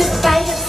Goodbye.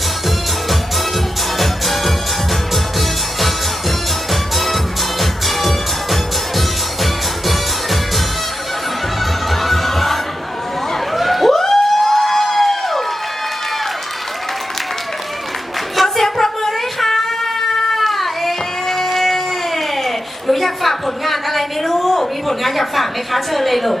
ากฝากผลงานอะไรไหมลูก มีผลงานอยากฝากไหมคะ เชิญเลยลูก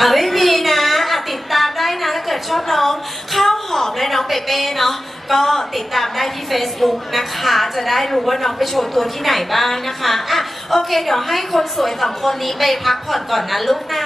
อะไม่มีนะอะติดตามได้นะ ถ้าเกิดชอบน้องข้าวหอมและน้องเปเป้เนาะ ก็ติดตามได้ที่ Facebook นะคะ จะได้รู้ว่าน้องไปโชว์ตัวที่ไหนบ้างนะคะอะโอเค เดี๋ยวให้คนสวยสองคนนี้ไปพักผ่อนก่อนนะลูกนะ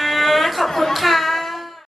ขอบคุณค่ะ